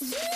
you